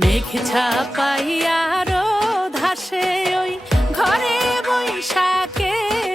মেঘ ছাপাইয়া ধাসে ওই ঘরে বৈশাখে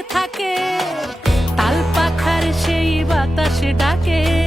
থাকে। তাল পাখার সেই বাতাসে ডাকে।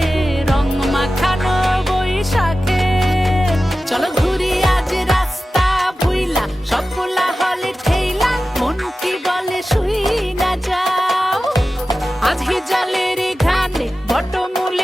মাঝি জালের ঘানে বটমূলে